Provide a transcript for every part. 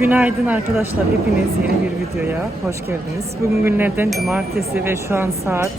Günaydın arkadaşlar. Hepiniz yeni bir videoya hoş geldiniz. Bugün günlerden cumartesi ve şu an saat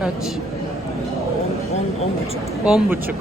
kaç? 10 10 buçuk. 10.30.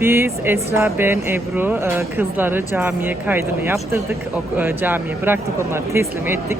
Biz Esra, ben, Ebru e, kızları camiye kaydını yaptırdık. O e, camiye bıraktık onları teslim ettik.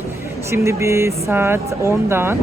Şimdi bir saat 10'dan e,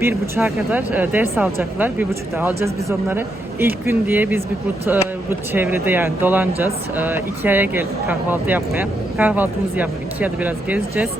bir buçuğa kadar e, ders alacaklar. Bir buçukta alacağız biz onları. İlk gün diye biz bir bu, e, bu çevrede yani dolanacağız. E, Ikea'ya geldik kahvaltı yapmaya. Kahvaltımızı yapıp Ikea'da biraz gezeceğiz.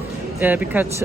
Birkaç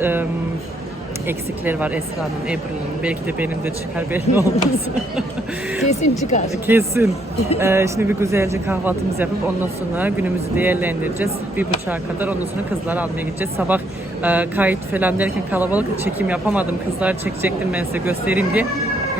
eksikleri var Esra'nın, Ebru'nun. Belki de benim de çıkar belli olmaz. Kesin çıkar. Kesin. Ee, şimdi bir güzelce kahvaltımızı yapıp ondan sonra günümüzü değerlendireceğiz. Bir buçuğa kadar ondan sonra kızları almaya gideceğiz. Sabah e, kayıt falan derken kalabalık çekim yapamadım. Kızları çekecektim ben size göstereyim diye.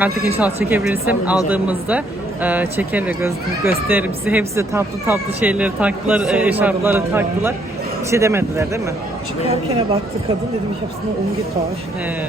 Artık inşallah çekebilirsem aldığımızda e, çeker ve gö- gösteririm size. Hepsi de tatlı tatlı şeyleri taktılar, e, eşarpları taktılar. Bir şey demediler değil mi? Çıkarken baktı kadın dedim hepsine un. Ee,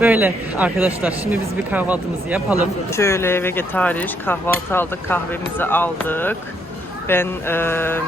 böyle arkadaşlar şimdi biz bir kahvaltımızı yapalım. Şöyle vegetariş kahvaltı aldık, kahvemizi aldık. Ben eee,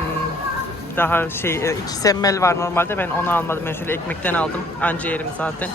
daha şey e, iki semmel var normalde ben onu almadım. Ben şöyle ekmekten aldım. Anca yerim zaten.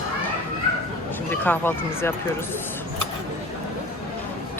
Şimdi kahvaltımızı yapıyoruz.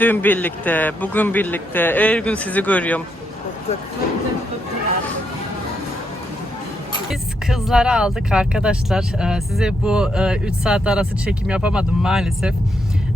Dün birlikte, bugün birlikte, her gün sizi görüyorum. Biz kızları aldık arkadaşlar. Ee, size bu 3 saat arası çekim yapamadım maalesef.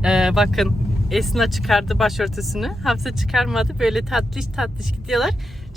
Ee, bakın Esna çıkardı başörtüsünü. Hafsa çıkarmadı. Böyle tatlış tatlış gidiyorlar.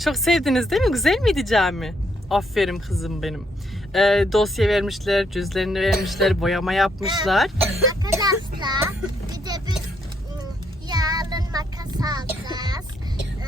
Çok sevdiniz değil mi? Güzel miydi cami? Aferin kızım benim. Ee, dosya vermişler, cüzlerini vermişler, boyama yapmışlar. Arkadaşlar bir de biz ım, yarın makas alacağız. Im,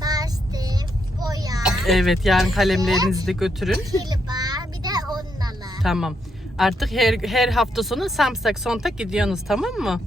Başlık, boya, Evet yani kalemlerinizi de götürün. kilba bir de onları. Tamam. Artık her her hafta sonu Samsak Sontak gidiyorsunuz tamam mı?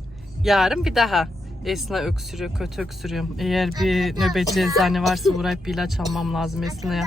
Yarın bir daha. Esna öksürüyor, kötü öksürüyor. Eğer bir nöbetçi eczane varsa uğrayıp bir ilaç almam lazım Esna'ya.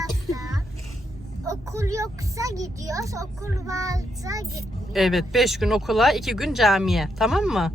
Okul yoksa gidiyoruz, okul varsa gitmiyoruz. Evet, 5 gün okula, 2 gün camiye. Tamam mı?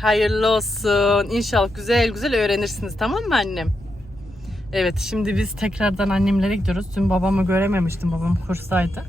Hayırlı olsun. İnşallah güzel güzel öğrenirsiniz. Tamam mı annem? Evet, şimdi biz tekrardan annemlere gidiyoruz. Dün babamı görememiştim. Babam kurstaydı.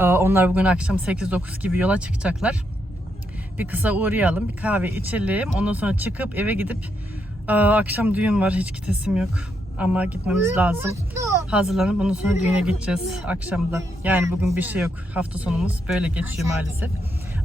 Ee, Onlar bugün akşam 8-9 gibi yola çıkacaklar. Bir kısa uğrayalım, bir kahve içelim. Ondan sonra çıkıp eve gidip Aa, akşam düğün var. Hiç gitesim yok. Ama gitmemiz lazım. Hazırlanıp ondan sonra düğüne gideceğiz akşamda. Yani bugün bir şey yok. Hafta sonumuz böyle geçiyor maalesef.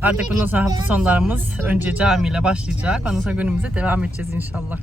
Artık bundan sonra hafta sonlarımız önce camiyle başlayacak. Ondan sonra günümüze devam edeceğiz inşallah.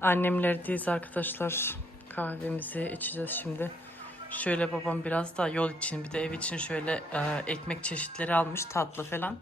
Annemlerdeyiz arkadaşlar. Kahvemizi içeceğiz şimdi. Şöyle babam biraz da yol için bir de ev için şöyle e, ekmek çeşitleri almış tatlı falan.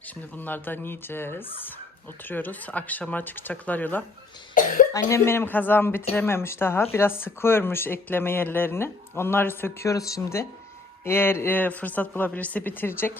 Şimdi bunlardan yiyeceğiz. Oturuyoruz. Akşama çıkacaklar yola. Annem benim kazağımı bitirememiş daha. Biraz sıkıyormuş ekleme yerlerini. Onları söküyoruz şimdi. Eğer e, fırsat bulabilirse bitirecek.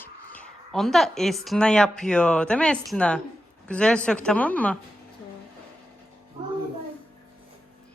Onu da Eslina yapıyor. Değil mi Eslina? Güzel sök tamam mı?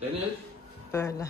Deniz, Böyle.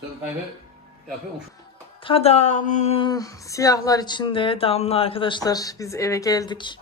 sen kahve yapıyor musun? Tadam! Siyahlar içinde damla arkadaşlar. Biz eve geldik.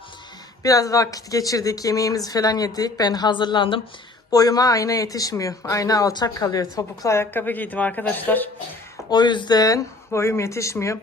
Biraz vakit geçirdik. Yemeğimizi falan yedik. Ben hazırlandım. Boyuma ayna yetişmiyor. Ayna alçak kalıyor. Topuklu ayakkabı giydim arkadaşlar. O yüzden boyum yetişmiyor.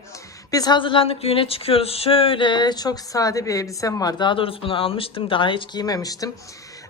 Biz hazırlandık düğüne çıkıyoruz. Şöyle çok sade bir elbisem var. Daha doğrusu bunu almıştım. Daha hiç giymemiştim.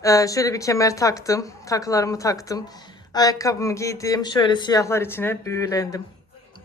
Ee, şöyle bir kemer taktım. Takılarımı taktım. Ayakkabımı giydim. Şöyle siyahlar içine büyülendim.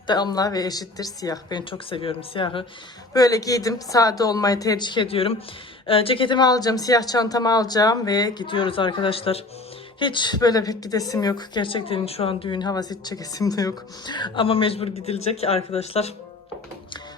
Damla ve eşittir siyah. Ben çok seviyorum siyahı. Böyle giydim. Sade olmayı tercih ediyorum. Ee, ceketimi alacağım. Siyah çantamı alacağım ve gidiyoruz arkadaşlar. Hiç böyle pek gidesim yok. Gerçekten şu an düğün havası hiç çekesim de yok. Ama mecbur gidilecek arkadaşlar.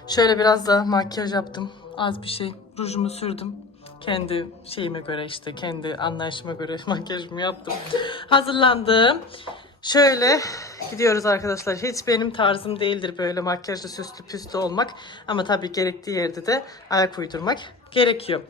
Şöyle biraz da makyaj yaptım. Az bir şey. Rujumu sürdüm. Kendi şeyime göre işte kendi anlayışıma göre makyajımı yaptım. Hazırlandım. Şöyle gidiyoruz arkadaşlar. Hiç benim tarzım değildir böyle makyajlı süslü püslü olmak. Ama tabii gerektiği yerde de ayak uydurmak gerekiyor.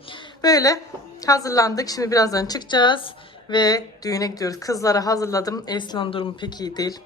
Böyle hazırlandık. Şimdi birazdan çıkacağız ve düğüne gidiyoruz. Kızlara hazırladım. Eslan durumu pek iyi değil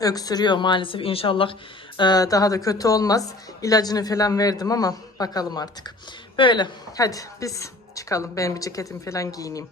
öksürüyor maalesef. İnşallah e, daha da kötü olmaz. İlacını falan verdim ama bakalım artık. Böyle hadi biz çıkalım. Ben bir ceketimi falan giyineyim.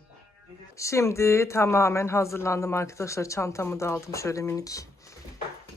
Şimdi tamamen hazırlandım arkadaşlar. Çantamı da aldım şöyle minik.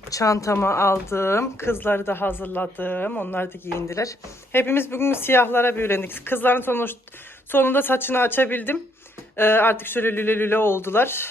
Çantamı aldım. Kızları da hazırladım. Onlar da giyindiler. Hepimiz bugün siyahlara büyülendik. Kızların sonuç, sonunda saçını açabildim. Ee, artık şöyle lüle lüle oldular.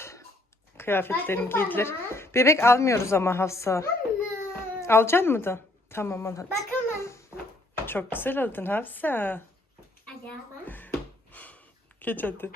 Kıyafetlerini giydiler. Bebek almıyoruz ama Hafsa. Alacaksın mı da? Tamam al hadi. Bakalım. Çok güzel oldun Hafsa. Acaba? Geç hadi.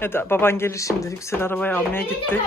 Hadi baban gelir şimdi. Yüksel arabayı almaya gitti.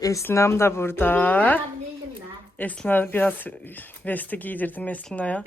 Eslinem da burada. Eslina biraz vesti giydirdim Eslina'ya.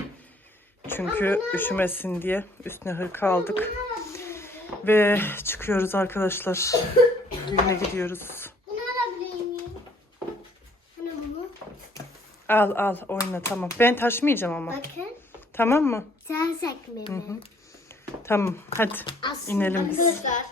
Çünkü üşümesin diye üstüne hırka aldık. Ve çıkıyoruz arkadaşlar. Düğüne gidiyoruz. Hani? Al al oyna tamam. Ben taşımayacağım ama. Bakın. Tamam mı? Sen sekmeni. Tamam hadi inelim biz. Arkadaşlar.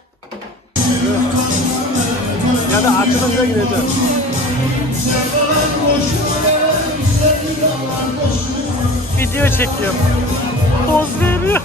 Ya da arkadan gideceğim. Video çekiyorum. Poz veriyor.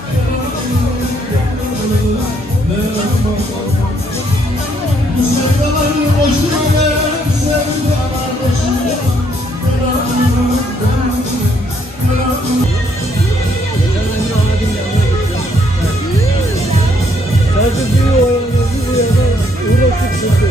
Sadece bir oyalanıyor, bir oyalanıyor. Uğraşıp durdu.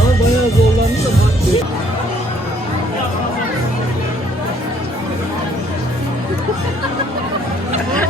Ama bayağı zorlandı da.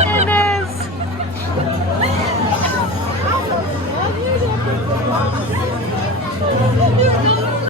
Enes.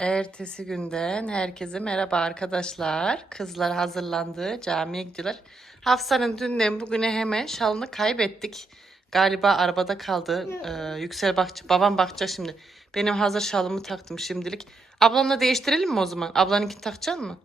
Ertesi günden herkese merhaba arkadaşlar. Kızlar hazırlandı. Camiye gidiyorlar. Hafsa'nın dünden bugüne hemen şalını kaybettik. Galiba arabada kaldı. Ee, yüksel bakacak. Babam bakacak şimdi. Benim hazır şalımı taktım şimdilik. Ablanla değiştirelim mi o zaman? Ablanınkini takacaksın mı?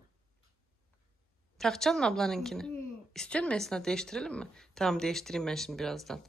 Takacaksın mı ablanınkini? İstiyor musun Esna değiştirelim mi? Tamam değiştireyim ben şimdi birazdan.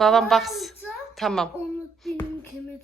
Babam baks. Tamam. Onu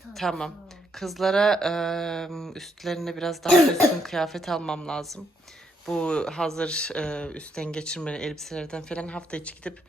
tak. Tamam. Kızlara eee, üstlerine biraz daha düzgün kıyafet almam lazım. Bu hazır eee, üstten geçirmeli elbiselerden falan hafta içi gidip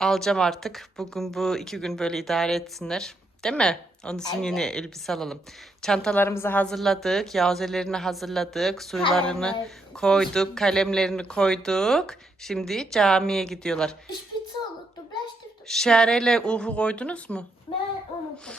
alacağım artık. Bugün bu iki gün böyle idare etsinler. Değil mi? Onun için yeni elbise alalım. Çantalarımızı hazırladık. Yağzelerini hazırladık. Suylarını koyduk. Kalemlerini koyduk. Şimdi camiye gidiyorlar. Pizza unuttum. Bleistift. Şehareyle uhu koydunuz mu? Ben unuttum.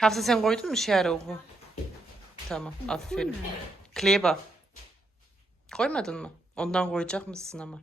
Hafsa sen koydun mu şehare uhu? Tamam aferin. Kleber. Koymadın mı? Ondan koyacak mısın ama?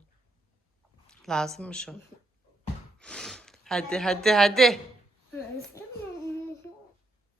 Lazımmış o. Hadi hadi hadi.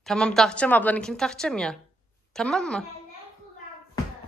Tamam takacağım ablanınkini takacağım ya. Tamam mı?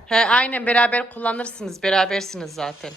He aynen beraber kullanırsınız. Berabersiniz zaten.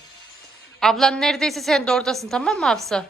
Ablan neredeyse sen de oradasın tamam mı Hafsa?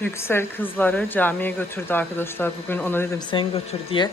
Yüksel kızları camiye götürdü arkadaşlar. Bugün ona dedim sen götür diye.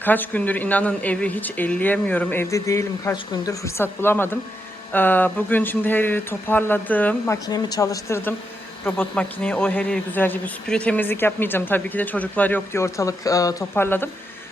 Kaç gündür inanın evi hiç elleyemiyorum. Evde değilim kaç gündür fırsat bulamadım. Ee, Bugün şimdi her yeri toparladım. Makinemi çalıştırdım. Robot makineyi o her yeri güzelce bir süpürge temizlik yapmayacağım. Tabii ki de çocuklar yok diye ortalık e, toparladım.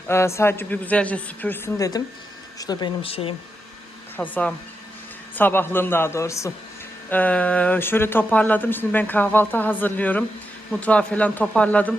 Ee, Sadece bir güzelce süpürsün dedim. Şu da benim şeyim. Kazağım. Sabahlığım daha doğrusu. Ee, şöyle toparladım. Şimdi ben kahvaltı hazırlıyorum. Mutfağı falan toparladım.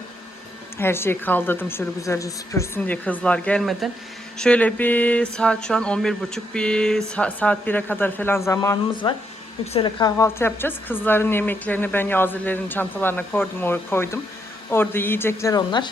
Her şeyi kaldırdım şöyle güzelce süpürsün diye kızlar gelmeden. Şöyle bir saat şu an 11.30 bir sa- saat 1'e kadar falan zamanımız var. Yüksel'e kahvaltı yapacağız. Kızların yemeklerini ben yazıların çantalarına koydum, koydum. Orada yiyecekler onlar.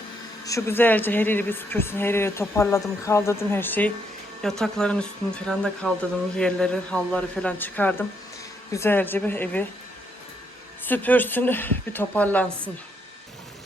Şu güzelce her yeri bir süpürsün, her yeri toparladım, kaldırdım her şeyi. Yatakların üstünü falan da kaldırdım. Yerleri, halları falan çıkardım. Güzelce bir evi süpürsün, bir toparlansın.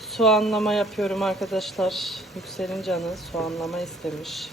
Soğanlama yapıyorum arkadaşlar. Yükselin canı soğanlama istemiş.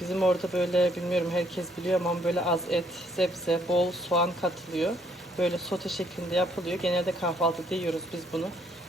Bizim orada böyle bilmiyorum herkes biliyor ama böyle az et, sebze, bol soğan katılıyor. Böyle sote şeklinde yapılıyor. Genelde kahvaltıda yiyoruz biz bunu.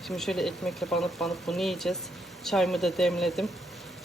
Şimdi şöyle ekmekle banıp banıp bunu yiyeceğiz. Çayımı da demledim.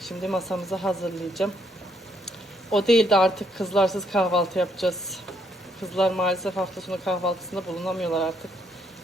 Şimdi masamızı hazırlayacağım. O değil de artık kızlarsız kahvaltı yapacağız. Kızlar maalesef hafta sonu kahvaltısında bulunamıyorlar artık.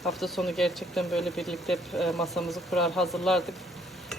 Hafta sonu gerçekten böyle birlikte e, masamızı kurar hazırlardık.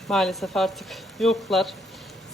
Maalesef artık yoklar.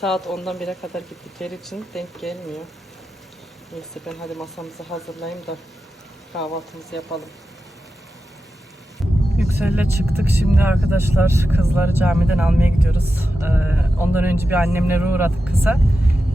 Saat 10'dan 1'e kadar gittikleri için denk gelmiyor. Neyse ben hadi masamızı hazırlayayım da kahvaltımızı yapalım. Yüksel'le çıktık şimdi arkadaşlar. Kızları camiden almaya gidiyoruz. Ee, ondan önce bir annemlere uğradık kısa.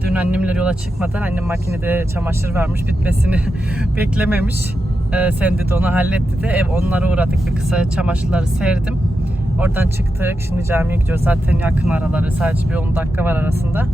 Dün annemler yola çıkmadan annem makinede çamaşır varmış bitmesini beklememiş. Ee, sen dedi onu halletti de ev onlara uğradık bir kısa çamaşırları serdim. Oradan çıktık şimdi camiye gidiyoruz zaten yakın araları sadece bir 10 dakika var arasında.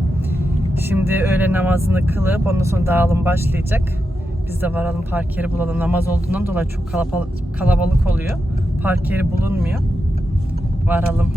Şimdi öğle namazını kılıp ondan sonra dağılım başlayacak. Biz de varalım park yeri bulalım. Namaz olduğundan dolayı çok kalabalık, oluyor. Park yeri bulunmuyor. Varalım.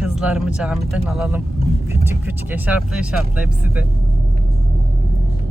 Kızlarımı camiden alalım. Küçük küçük eşarpla eşarpla hepsi de.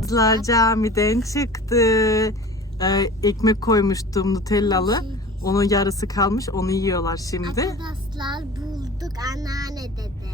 Kızlar camiden çıktı. Ee, ekmek koymuştum nutellalı. Onun yarısı kalmış. Onu yiyorlar şimdi. Arkadaşlar bulduk anneanne dedi.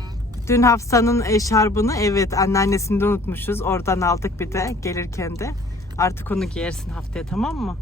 Dün Hafsa'nın eşarbını evet anneannesinde unutmuşuz. Oradan aldık bir de gelirken de. Artık onu giyersin haftaya tamam mı?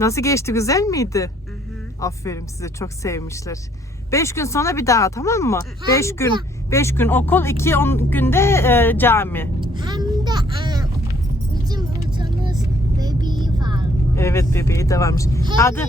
Nasıl geçti güzel miydi? Aferin size çok sevmişler. 5 gün sonra bir daha tamam mı? 5 gün 5 gün okul 2 10 günde e, cami. Hem de e, bizim hocamız bebeği var mı? Evet bebeği de varmış. Adı,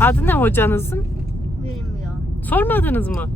adı ne hocanızın? Bilmiyorum. Sormadınız mı?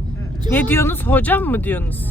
Ne diyorsunuz? Hocam mı diyorsunuz?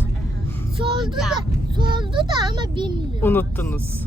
Sordu da, sordu da ama bilmiyorum. Unuttunuz.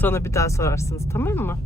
Sonra bir daha sorarsınız tamam mı?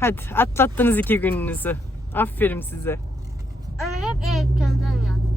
Hadi atlattınız iki gününüzü. Aferin size. Hep erkenden yaptık.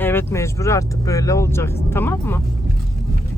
Evet mecbur artık böyle olacak tamam mı?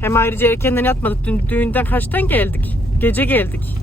Hem ayrıca erkenden yatmadık. Dün düğünden kaçtan geldik? Gece geldik.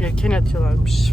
Erken yatıyorlarmış.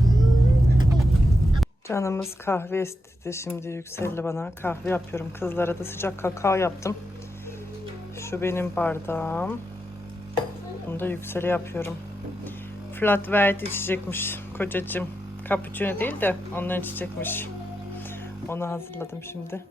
Canımız kahve istedi. Şimdi yükseldi bana. Kahve yapıyorum. Kızlara da sıcak kakao yaptım. Şu benim bardağım. Bunu da yüksele yapıyorum. Flat white içecekmiş kocacığım. Cappuccino değil de ondan içecekmiş. Onu hazırladım şimdi.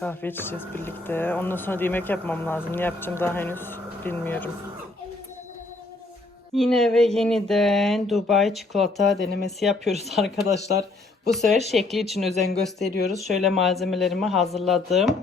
Kahve içeceğiz birlikte. Ondan sonra da yemek yapmam lazım. Ne yapacağım daha henüz bilmiyorum. Yine ve yeniden Dubai çikolata denemesi yapıyoruz arkadaşlar. Bu sefer şekli için özen gösteriyoruz. Şöyle malzemelerimi hazırladım.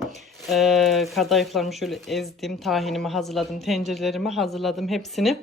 Ee, kadayıflarımı şöyle ezdim. Tahinimi hazırladım. Tencerelerimi hazırladım. Hepsini.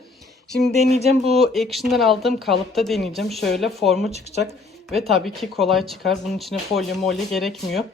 Şimdi deneyeceğim. Bu Action'dan aldığım kalıpta deneyeceğim. Şöyle formu çıkacak. Ve tabii ki kolay çıkar. Bunun içine folyo molyo gerekmiyor.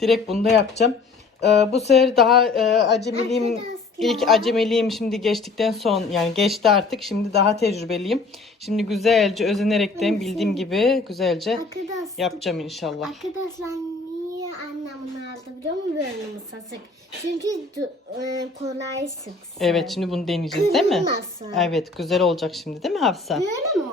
Direkt bunu da yapacağım. Ee, bu sefer daha e, acemiliğim ilk acemiliğim şimdi geçtikten son yani geçti artık. Şimdi daha tecrübeliyim. Şimdi güzelce özenerekten bildiğim gibi güzelce Arkadaşlar, yapacağım inşallah. arkadaşlar niye annem bunu aldı biliyor musun böyle mısasık? Çünkü du- e, kolay sıksın. Evet şimdi bunu deneyeceğiz değil mi? Kırılmasın. Evet güzel olacak şimdi değil mi Hafsa? Böyle mi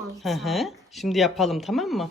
oldu? Hı hı. Şimdi yapalım tamam mı?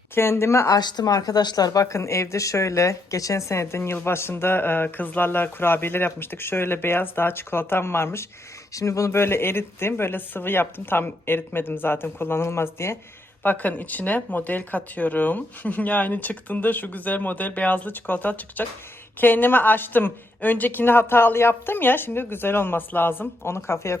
Kendime açtım arkadaşlar. Bakın evde şöyle geçen seneden yılbaşında e, kızlarla kurabiyeler yapmıştık. Şöyle beyaz daha çikolatam varmış. Şimdi bunu böyle erittim. Böyle sıvı yaptım. Tam eritmedim zaten kullanılmaz diye. Bakın içine model katıyorum. yani çıktığında şu güzel model beyazlı çikolata çıkacak. Kendime açtım. Öncekini hatalı yaptım ya. Şimdi güzel olması lazım. Onu kafaya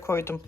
koydum.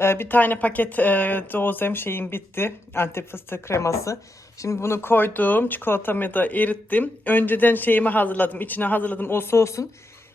Ee, bir tane paket e, dozem şeyim bitti. Antep fıstığı kreması. Şimdi bunu koydum. Çikolatamı da erittim. Önceden şeyimi hazırladım. İçine hazırladım. O soğusun.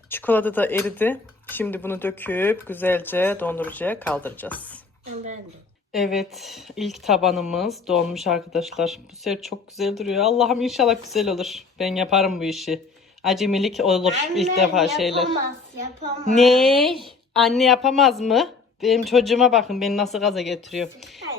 Çikolata da eridi. Şimdi bunu döküp güzelce dondurucuya kaldıracağız. Ben. Evet, ilk tabanımız donmuş arkadaşlar. Bu sefer çok güzel duruyor. Allah'ım inşallah güzel olur. Ben yaparım bu işi. Acemilik olur ilk defa şeyler. Yapamaz, yapamaz. Ne? Anne yapamaz mı? Benim çocuğuma bakın beni nasıl gaza getiriyor.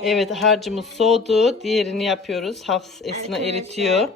Evet harcımız soğudu. Diğerini yapıyoruz. Hafs Esna eritiyor.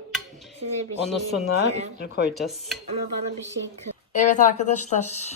Size bir Ondan şey sonra üstünü koyacağız. Ama bana bir şey kır. Evet arkadaşlar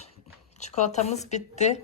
çikolatamız bitti.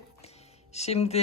Şimdi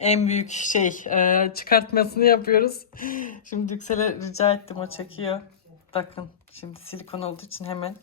en büyük şey e, çıkartmasını yapıyoruz. Şimdi Yüksel'e rica ettim o çekiyor. Bakın şimdi silikon olduğu için hemen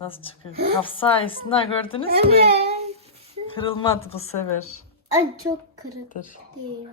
nasıl çıkıyor. Hafsa Esna gördünüz mü? Evet. Kırılmadı bu sefer. Ay çok kırık Dur. değil.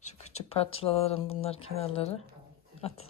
Şu küçük parçaların bunlar kenarları. At.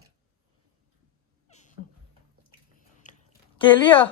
Geliyor.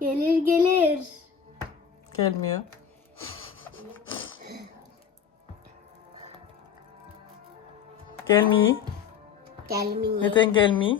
Gelir gelir. Gelmiyor. Gelmiyor. Gelmiyor. Neden gelmiyor?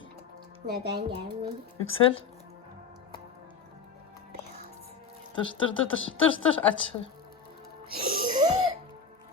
Neden gelmiyor? Yüksel. Dur dur dur dur dur dur aç.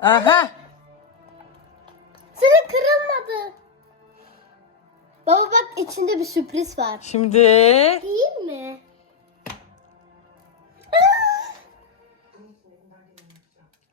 Aha. Sıra kırılmadı. Baba bak içinde bir sürpriz var. Şimdi Değil mi?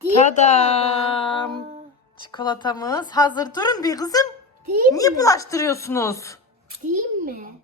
Değil tadam. Çikolatamız hazır. Durun bir kızım. Değil Niye mi? bulaştırıyorsunuz? Değil mi?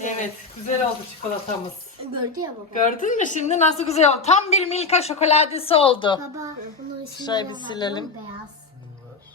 Evet, güzel oldu çikolatamız. Gördü ya baba. Gördün mü şimdi nasıl güzel oldu? Tam bir Milka şokoladesi oldu. Baba Şurayı ne bir silelim. Beyaz.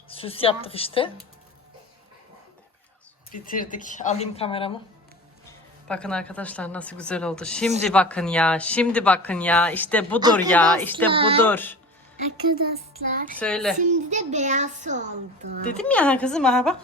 Süs yaptık işte. Bitirdik. Alayım kameramı. Bakın arkadaşlar nasıl güzel oldu. Şimdi bakın ya. Şimdi bakın ya. İşte budur ya. İşte Arkadaşlar. budur. Arkadaşlar. Söyle. Şimdi de beyaz oldu. Dedim ya kızım aha bak.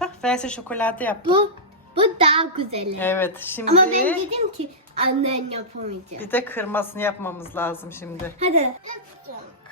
Bak verse şokolade yaptım. Bu bu daha güzeli. Evet şimdi Ama ben dedim ki annen yapamayacak. bir de kırmasını yapmamız lazım şimdi. Hadi.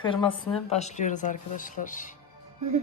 Kırmasını başlıyoruz arkadaşlar.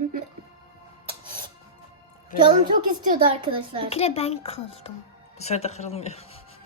Canım çok istiyordu arkadaşlar. Bir kere ben kıldım. Bu sefer de kırılmıyor.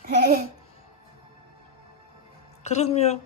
Kırılmıyor.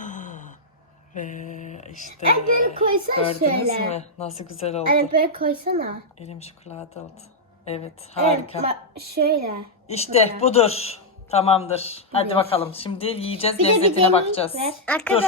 Ve işte Ay, böyle koysana gördünüz şöyle. mü? Nasıl güzel oldu. Anne böyle koysana. Elim şokolade oldu. Evet Evet, harika. bak şöyle. İşte budur. Tamamdır. Hadi bakalım. Şimdi yiyeceğiz Bir de bir lezzetine deneyim bakacağız. ver. Dur.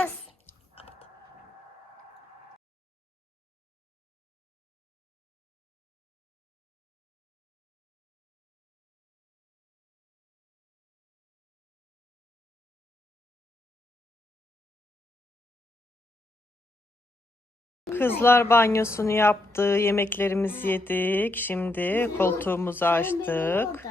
Kızlar banyosunu yaptı. Yemeklerimizi yedik. Şimdi koltuğumuzu açtık.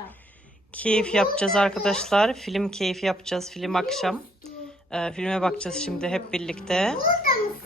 Keyif yapacağız arkadaşlar. Film keyfi yapacağız. Film akşam. Ee, filme bakacağız şimdi hep birlikte.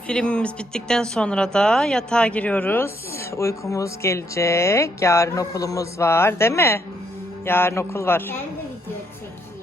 Filmimiz bittikten sonra da yatağa giriyoruz. Uykumuz gelecek. Yarın okulumuz var değil mi? Yarın okul var. Ben.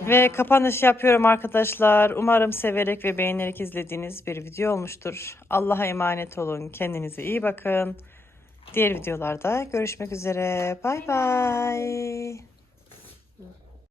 Ve kapanış yapıyorum arkadaşlar. Umarım severek ve beğenerek izlediğiniz bir video olmuştur. Allah'a emanet olun. Kendinize iyi bakın. Diğer videolarda görüşmek üzere. Bay bay.